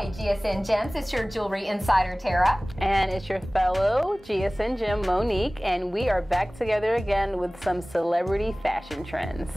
Hey, GSN Gems, it's your jewelry insider, Tara. And it's your fellow GSN Gem, Monique, and we are back together again with some celebrity fashion trends.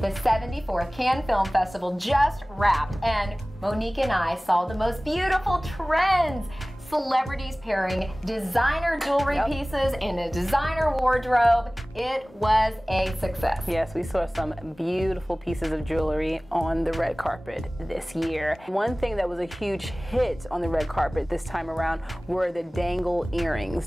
The 74th Cannes Film Festival just wrapped, and Monique and I saw the most beautiful trends celebrities pairing designer jewelry yep. pieces in a designer wardrobe. It was a success. Yes, we saw some beautiful pieces of jewelry on the red carpet this year. One thing that was a huge hit on the red carpet this time around were the dangle earrings,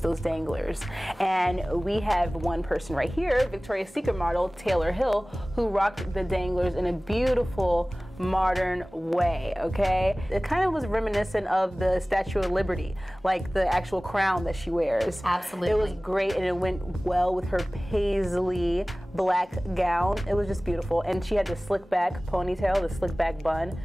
those danglers. And we have one person right here, Victoria's Secret model Taylor Hill, who rocked the danglers in a beautiful modern way, okay? It kind of was reminiscent of the Statue of Liberty, like the actual crown that she wears. Absolutely. It was great and it went well with her paisley black gown. It was just beautiful. And she had the slick back ponytail, the slick back bun,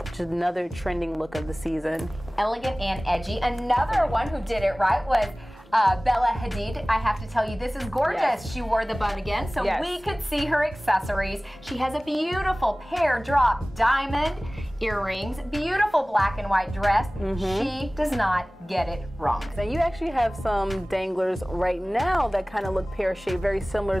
which is another trending look of the season. Elegant and edgy. Another one who did it right was uh, Bella Hadid, I have to tell you, this is gorgeous. Yes. She wore the bun again, so yes. we could see her accessories. She has a beautiful pear drop diamond earrings, beautiful black and white dress. Mm -hmm. She does not get it wrong. Now you actually have some danglers right now that kind of look pear-shaped, very similar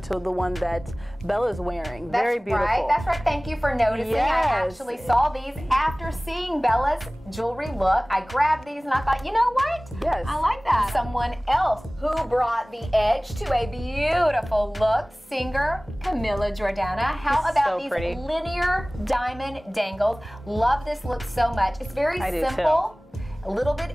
to the one that Bella's wearing. That's very beautiful. Right. That's right. Thank you for noticing. Yes. I actually saw these after seeing Bella's jewelry look. I grabbed these and I thought, you know what? Yes. I like that. Someone else who brought the edge to a beautiful look, singer Camélia Jordana. How She's about so these pretty. linear diamond dangles? Love this look so much. It's very I simple a little bit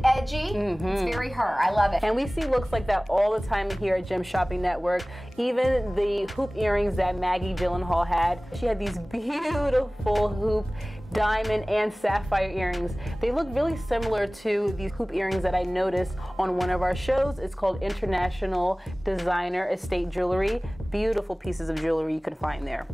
edgy. Mm -hmm. It's very her. I love it. And we see looks like that all the time here at Gem Shopping Network. Even the hoop earrings that Maggie Gyllenhaal had. She had these beautiful hoop diamond and sapphire earrings. They look really similar to these hoop earrings that I noticed on one of our shows. It's called International Designer Estate Jewelry. Beautiful pieces of jewelry you can find there.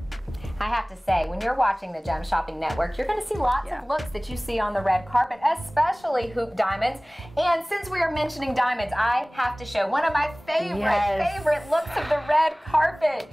I have to say, when you're watching the Gem Shopping Network, you're going to see lots yeah. of looks that you see on the red carpet, especially hoop diamonds. And since we are mentioning diamonds, I have to show one of my favorite, yes. favorite looks of the red carpet.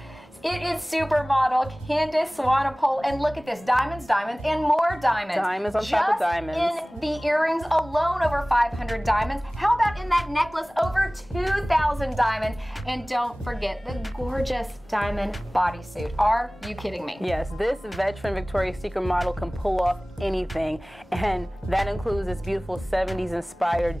It is supermodel Candice Swanepoel, and look at this, diamonds, diamonds, and more diamonds. Diamonds on Just top of diamonds. in the earrings alone, over 500 diamonds. How about in that necklace, over 2,000 diamonds? And don't forget the gorgeous diamond bodysuit. Are you kidding me? Yes, this veteran Victoria's Secret model can pull off anything, and that includes this beautiful 70s inspired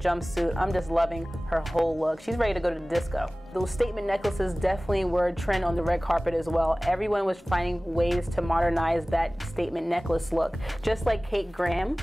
jumpsuit. I'm just loving her whole look. She's ready to go to the disco. Those statement necklaces definitely were a trend on the red carpet as well. Everyone was finding ways to modernize that statement necklace look. Just like Kat Graham,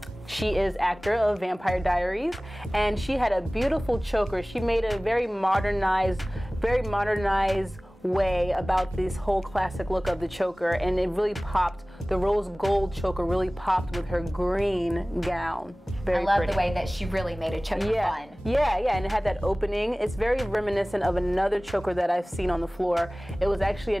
she is actor of Vampire Diaries, and she had a beautiful choker. She made a very modernized, very modernized way about this whole classic look of the choker, and it really popped. The rose gold choker really popped with her green gown. Very I love pretty. the way that she really made a choker yeah. fun. Yeah, yeah, and it had that opening. It's very reminiscent of another choker that I've seen on the floor. It was actually a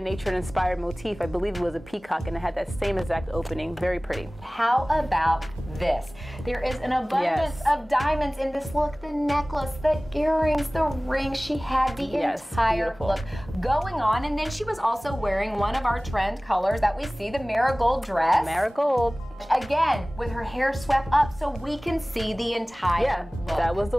nature-inspired motif. I believe it was a peacock, and it had that same exact opening. Very pretty. How about this? There is an abundance yes. of diamonds in this look. The necklace, the earrings, the ring. She had the yes, entire beautiful. look going on, and then she was also wearing one of our trend colors that we see, the marigold dress. Marigold. Again, with her hair swept up so we can see the entire yeah, look. that was the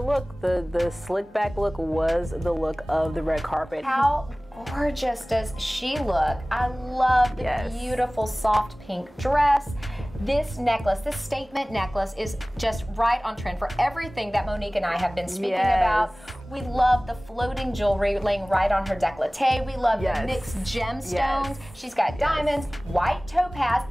look. The, the slick back look was the look of the red carpet. How gorgeous does she look? I love the yes. beautiful soft pink dress. This necklace, this statement necklace is just right on trend for everything that Monique and I have been speaking yes. about. We love the floating jewelry laying right on her décolleté. We love yes. the mixed gemstones. Yes. She's got diamonds, white topaz,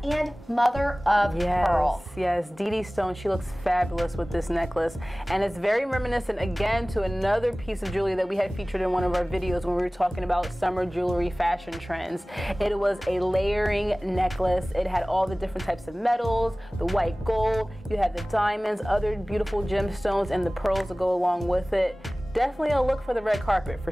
and mother of yes. pearl. Yes, Didi Stone, she looks fabulous with this necklace. And it's very reminiscent again to another piece of jewelry that we had featured in one of our videos when we were talking about summer jewelry fashion trends. It was a layering necklace. It had all the different types of metals, the white gold, you had the diamonds, other beautiful gemstones, and the pearls to go along with it definitely a look for the red carpet for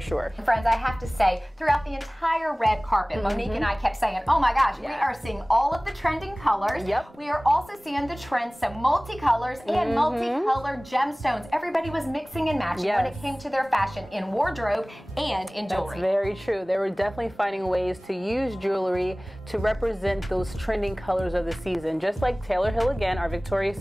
sure. Friends, I have to say, throughout the entire red carpet, mm -hmm. Monique and I kept saying, oh my gosh, yeah. we are seeing all of the trending colors. Yep. We are also seeing the trends, so multicolors and mm -hmm. multicolored gemstones. Everybody was mixing and matching yes. when it came to their fashion in wardrobe and in jewelry. That's very true. They were definitely finding ways to use jewelry to represent those trending colors of the season. Just like Taylor Hill again, our Victoria's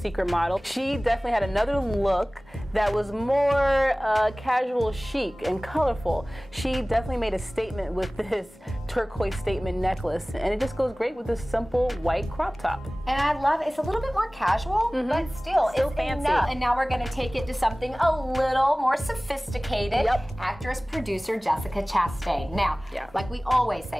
Secret model, she definitely had another look that was more uh, casual chic and colorful. She definitely made a statement with this turquoise statement necklace and it just goes great with this simple white crop top. And I love it. It's a little bit more casual, mm -hmm. but still, still it's fancy. enough. And now we're going to take it to something a little more sophisticated. Yep. Actress, producer Jessica Chastain. Now, yeah. like we always say,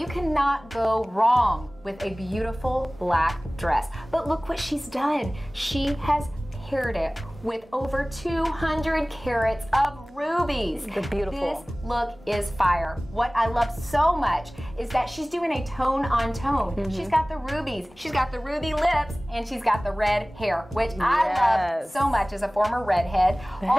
you cannot go wrong with a beautiful black dress. But look what she's done. She has paired it with over 200 carats of rubies. The beautiful. This look is fire. What I love so much is that she's doing a tone on tone. Mm -hmm. She's got the rubies, she's got the ruby lips, and she's got the red hair, which yes. I love so much as a former redhead.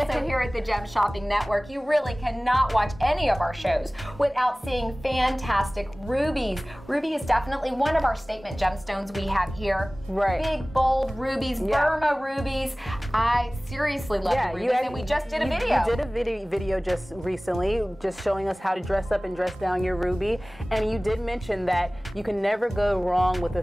Also here at the Gem Shopping Network, you really cannot watch any of our shows without seeing fantastic rubies. Ruby is definitely one of our statement gemstones we have here. Right. Big, bold rubies, yeah. Burma rubies. I seriously love yeah, the and we just did a video. You did a video, video just recently, just showing us how to dress up and dress down your ruby, and you did mention that you can never go wrong with a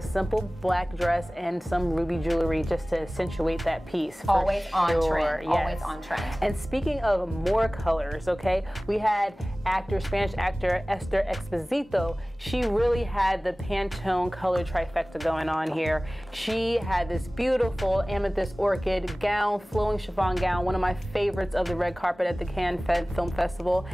simple black dress and some ruby jewelry just to accentuate that piece. Always on sure. trend. Yes. Always on trend. And speaking of more colors, okay, we had actor, Spanish actor Ester Expósito. She really had the Pantone color trifecta going on here. She had this beautiful amethyst orchid gown, flowing chiffon gown, one of my favorites of the red carpet at the Cannes Film Festival.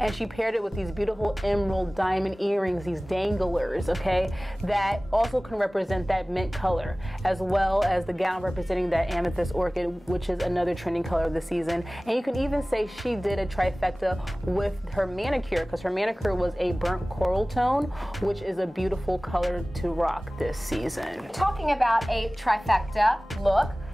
And she paired it with these beautiful emerald diamond earrings, these danglers, okay, that also can represent that mint color, as well as the gown representing that amethyst orchid, which is another trending color of the season. And you can even say she did a trifecta with her manicure, because her manicure was a burnt coral tone, which is a beautiful color to rock this season. Talking about a trifecta look,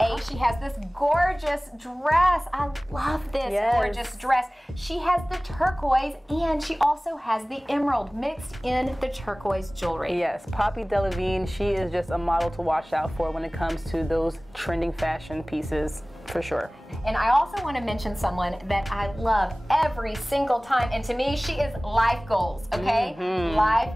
Oh, a, she has this gorgeous dress. I love this yes. gorgeous dress. She has the turquoise and she also has the emerald mixed in the turquoise jewelry. Yes, Poppy Delevingne, she is just a model to watch out for when it comes to those trending fashion pieces for sure. And I also want to mention someone that I love every single time. And to me, she is life goals, okay? Mm -hmm. Life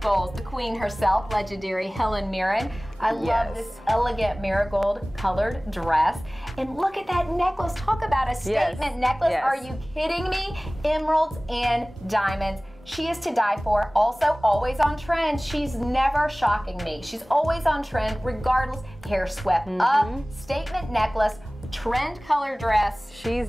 goals. The queen herself, legendary Helen Mirren. I love this elegant marigold colored dress. And look at that necklace. Talk about a statement yes. necklace. Yes. Are you kidding me? Emeralds and diamonds. She is to die for. Also, always on trend. She's never shocking me. She's always on trend, regardless. Hair swept mm -hmm. up, statement necklace, trend color dress. She's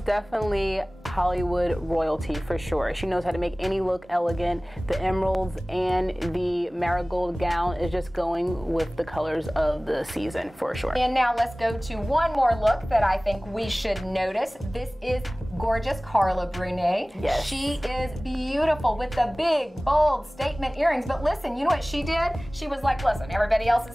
definitely Hollywood royalty for sure. She knows how to make any look elegant. The emeralds and the marigold gown is just going with the colors of the season for sure. And now let's go to one more look that I think we should notice. This is gorgeous Carla Bruni. Yes. She is beautiful with the big, bold statement earrings. But listen, you know what she did? She was like, listen, everybody else's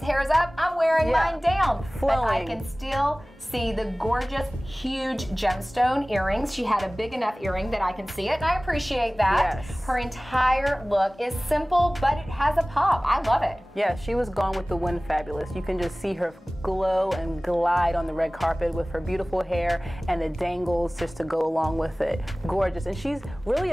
hair is up. I'm wearing yeah. mine down. Flowing. But I can still see the gorgeous, huge gemstone earrings. She had a big enough earring that I can see it, and I appreciate that. Yes. Her entire look is simple, but it has a pop. I love it. Yeah, she was gone with the wind fabulous. You can just see her glow and glide on the red carpet with her beautiful hair and the dangles just to go along with it. Gorgeous. And she's really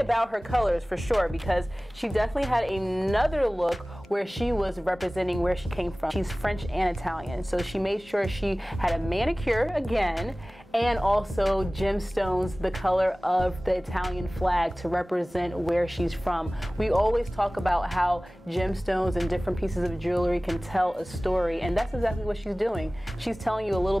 about her colors for sure because she definitely had another look where she was representing where she came from. She's French and Italian, so she made sure she had a manicure again and also gemstones, the color of the Italian flag to represent where she's from. We always talk about how gemstones and different pieces of jewelry can tell a story, and that's exactly what she's doing. She's telling you a little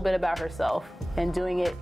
bit about herself and doing it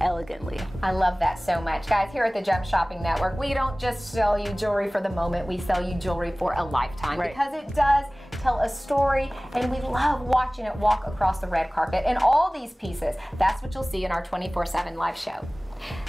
elegantly. I love that so much. Guys, here at the Gem Shopping Network, we don't just sell you jewelry for the moment, we sell you jewelry for a lifetime right. because it does tell a story and we love watching it walk across the red carpet. And all these pieces, that's what you'll see in our 24-7 live show.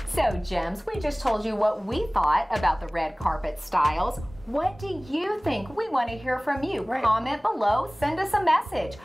So, Gems, we just told you what we thought about the red carpet styles. What do you think? We want to hear from you. Right. Comment below, send us a message.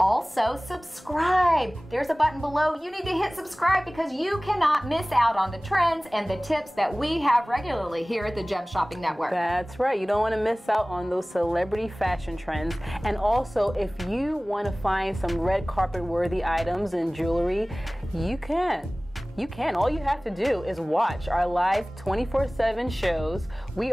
Also, subscribe. There's a button below. You need to hit subscribe because you cannot miss out on the trends and the tips that we have regularly here at the Gem Shopping Network. That's right. You don't want to miss out on those celebrity fashion trends. And also, if you want to find some red carpet worthy items and jewelry, you can. You can. All you have to do is watch our live 24 7 shows we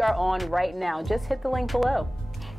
are on right now. Just hit the link below.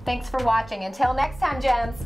Thanks for watching. Until next time, Gems.